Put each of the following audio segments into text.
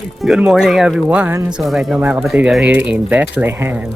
Good morning everyone. So right now mga kapatid, we are here in Bethlehem.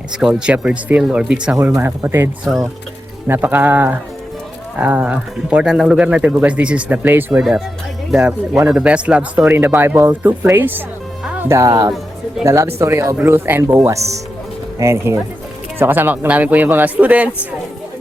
It's called Shepherd's Field or Big Sahur mga kapatid. So napaka ah, important ng lugar na ito because this is the place where the the one of the best love story in the Bible took place. The the love story of Ruth and Boaz. And here. So kasama namin po yung mga students.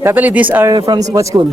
Actually, these are from what school?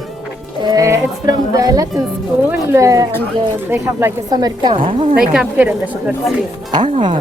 Uh, it's from the Latin school uh, and uh, they have like a summer camp. They camp here in the Shepherd's Field. Ah, wow.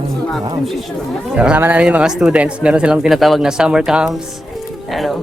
So, kasama namin yung mga students. Meron silang tinatawag na summer camps. Ano?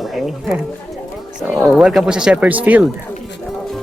Okay. so, welcome po sa Shepherd's Field.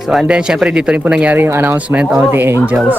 So, and then, syempre, dito rin po nangyari yung announcement of the angels.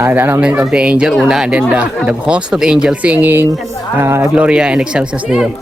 Uh, the announcement of the angel, una, and then the, the host of angels singing uh, Gloria and Excelsis Deo.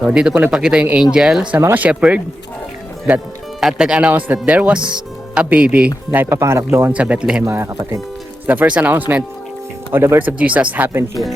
So, dito po nagpakita yung angel sa mga shepherd that at nag-announce that there was a baby na ipapanganak doon sa Bethlehem mga kapatid. So, the first announcement of the birth of Jesus happened here.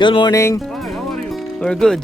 Good morning. Hi, how are you? We're good.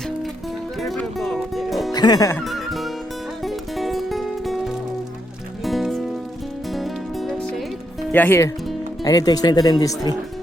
Yeah, here. I need to explain to them this tree.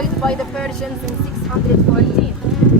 Destroyed by the Persians in 614.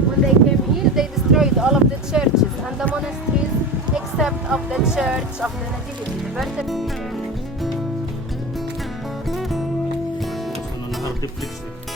When they came here, they destroyed all of the churches and the monasteries except of the church of the Nativity.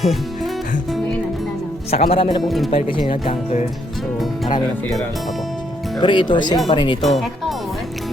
Saka marami na pong empire kasi nag-conquer. So, marami na po. Opo. Pero ito, same pa rin ito.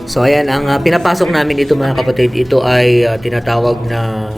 So, ayan, ang ah, pinapasok namin ito mga kapatid, ito ay ah, tinatawag na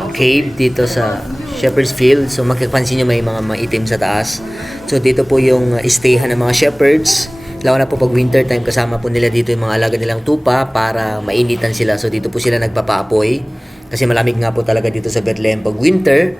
ah, cave dito sa Shepherd's Field. So, makipansin nyo may mga maitim sa taas. So, dito po yung stayhan ng mga shepherds. Lalo na po pag winter time, kasama po nila dito yung mga alaga nilang tupa para mainitan sila. So, dito po sila nagpapaapoy. Kasi malamig nga po talaga dito sa Bethlehem pag winter.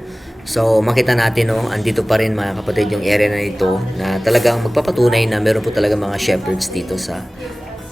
So, makita natin, no, andito pa rin mga kapatid yung area na ito na talagang magpapatunay na meron po talaga mga shepherds dito sa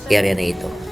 area na ito.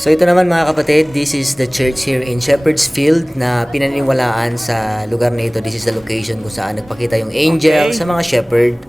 So ito naman mga kapatid, this is the church here in Shepherd's Field na pinaniniwalaan sa lugar na ito. This is the location kung saan nagpakita yung angel sa mga shepherd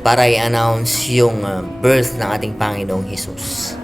para i-announce yung uh, birth ng ating Panginoong Jesus.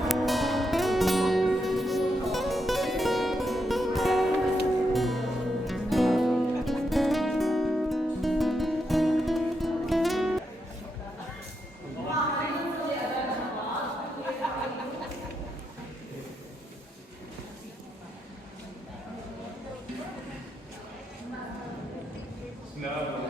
No.